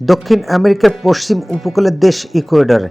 দক্ষিণ আমেরিকার পশ্চিম উপকূলের দেশ ইকুয়েডর।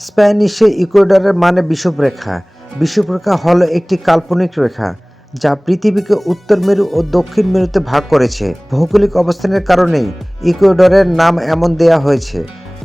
স্প্যানিশে ইকুয়েডরের মানে বিষুবরেখা বিষুবরেখা হলো একটি কাল্পনিক রেখা, যা পৃথিবীকে উত্তর মেরু ও দক্ষিণ মেরুতে ভাগ করেছে। ভৌগোলিক অবস্থানের কারণেই ইকুয়েডরের নাম এমন দেয়া হয়েছে,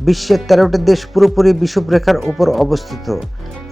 বিশ্বের তেরোটি দেশ পুরোপুরি বিষুবরেখার উপর অবস্থিত।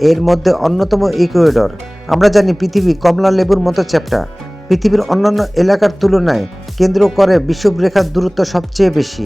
এর মধ্যে অন্যতম ইকুয়েডর। আমরা জানি পৃথিবী কমলা লেবুর মতো চ্যাপ্টা। পৃথিবীর অন্যান্য এলাকার তুলনায় কেন্দ্র করে বিষুবরেখার দূরত্ব সবচেয়ে বেশি।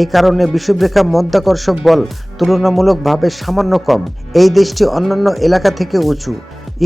এই কারণে বিষুবরেখা মধ্যাকর্ষক বল তুলনামূলকভাবে সামান্য কম। এই দেশটি অন্যান্য এলাকা থেকে উঁচু।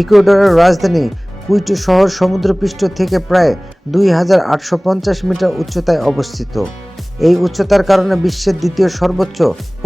ইকুয়েডরের রাজধানী কুইটো শহর সমুদ্রপৃষ্ঠ থেকে প্রায় দুই হাজার আটশো পঞ্চাশ মিটার উচ্চতায় অবস্থিত। এই উচ্চতার কারণে বিশ্বের দ্বিতীয় সর্বোচ্চ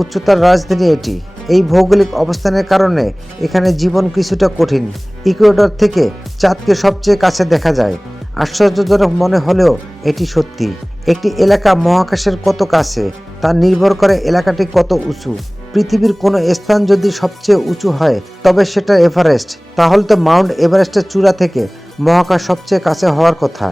উচ্চতার রাজধানী এটি। এই ভৌগোলিক অবস্থানের কারণে এখানে জীবন কিছুটা কঠিন। ইকুয়েডর থেকে চাঁদকে সবচেয়ে কাছে দেখা যায়। আশ্চর্যজনক মনে হলেও এটি সত্যি। একটি এলাকা মহাকাশের কত কাছে, তা নির্ভর করে এলাকাটি কত উঁচু। পৃথিবীর কোনো স্থান যদি সবচেয়ে উঁচু হয়, তবে সেটা এভারেস্ট। তাহলে তো মাউন্ট এভারেস্টের চূড়া থেকে মহাকাশ সবচেয়ে কাছে হওয়ার কথা।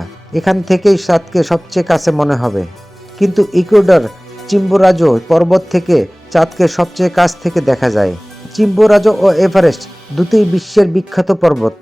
এখান থেকেই চাঁদকে সবচেয়ে কাছে মনে হবে। কিন্তু ইকুয়েডর চিম্বোরাজো পর্বত থেকে চাঁদকে সবচেয়ে কাছ থেকে দেখা যায়। চিম্বোরাজো ও এভারেস্ট দুটি বিশ্বের বিখ্যাত পর্বত।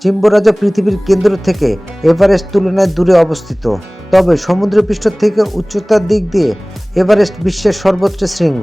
চিম্বোরাজো পৃথিবীর কেন্দ্র থেকে এভারেস্ট তুলনায় দূরে অবস্থিত। তবে সমুদ্রপৃষ্ঠ থেকে উচ্চতার দিক দিয়ে এভারেস্ট বিশ্বের সর্বোচ্চ শৃঙ্গ।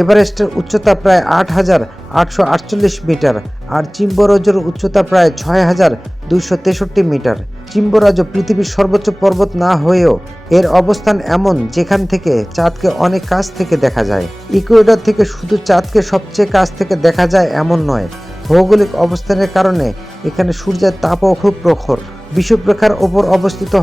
এভারেস্টের উচ্চতা প্রায় আট হাজার আটশো আটচল্লিশ মিটার আর চিম্বোরাজোর উচ্চতা প্রায় ছয় হাজার দুইশো তেষট্টি মিটার। চিম্বোরাজ পৃথিবীর সর্বোচ্চ পর্বত না হয়েও এর অবস্থান এমন যেখান থেকে চাঁদকে অনেক কাছ থেকে দেখা যায়। ইকুয়েডর থেকে শুধু চাঁদকে সবচেয়ে কাছ থেকে দেখা যায় এমন নয়, ভৌগোলিক অবস্থানের কারণে এখানে সূর্যের তাপও খুব প্রখর। বিষুবরেখার ওপর অবস্থিত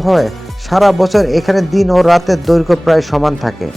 হয় সারা বছর এখানে দিন ও রাতের দৈর্ঘ্য প্রায় সমান থাকে।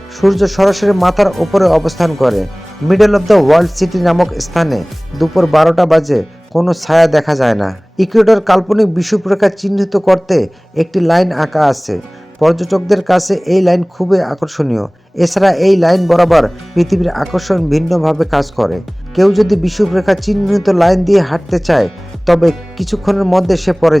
সূর্য সরাসরি মাথার ওপরে অবস্থান করে। Middle of the world city নামক স্থানে দুপুর বারোটা বাজে কোনো ছায়া দেখা যায় না। ইকুয়েডর কাল্পনিক বিষুবরেখা চিহ্নিত করতে একটি লাইন আঁকা আছে। পর্যটকদের কাছে এই লাইন খুবই আকর্ষণীয়। এছাড়া এই লাইন বরাবর পৃথিবীর আকর্ষণ ভিন্নভাবে কাজ করে। কেউ যদি বিষুবরেখা চিহ্নিত লাইন দিয়ে হাঁটতে চায়, তবে কিছুক্ষণের মধ্যে সে পড়ে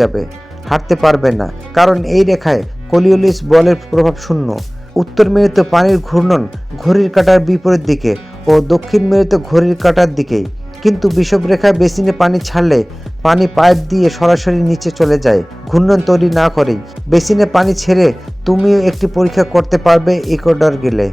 যাবে। হাঁটতে পারবে না। কারণ এই রেখায় কোলিওলিস বলের প্রভাব শূন্য। উত্তর মেরুতে পানির ঘূর্ণন ঘড়ির কাঁটার বিপরীত দিকে ও দক্ষিণ মেরুতে ঘড়ির কাঁটার দিকেই। কিন্তু বিষুবরেখায় বেসিনে পানি ছাড়লে পানি পাইপ দিয়ে সরাসরি নিচে চলে যায়, ঘূর্ণন তৈরি না করেই। বেসিনে পানি ছেড়ে তুমিও একটি পরীক্ষা করতে পারবে ইকোডর গেলে।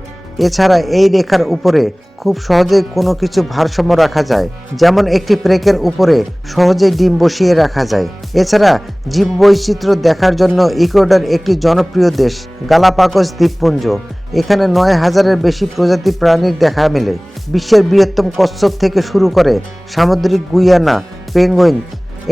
এছাড়া এই রেখার উপরে খুব সহজেই কোনো কিছু ভারসাম্য রাখা যায়। যেমন একটি প্রেকের উপরে সহজেই ডিম বসিয়ে রাখা যায়। এছাড়া জীববৈচিত্র্য দেখার জন্য ইকুয়েডর একটি জনপ্রিয় দেশ গালাপাকস দ্বীপপুঞ্জ। এখানে নয় হাজারের বেশি প্রজাতি প্রাণীর দেখা মেলে। বিশ্বের বৃহত্তম কচ্ছপ থেকে শুরু করে সামুদ্রিক গুইয়ানা পেঙ্গুইন,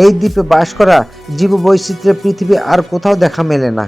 এই দ্বীপে বাস করা জীববৈচিত্র্যের পৃথিবী আর কোথাও দেখা মেলে না।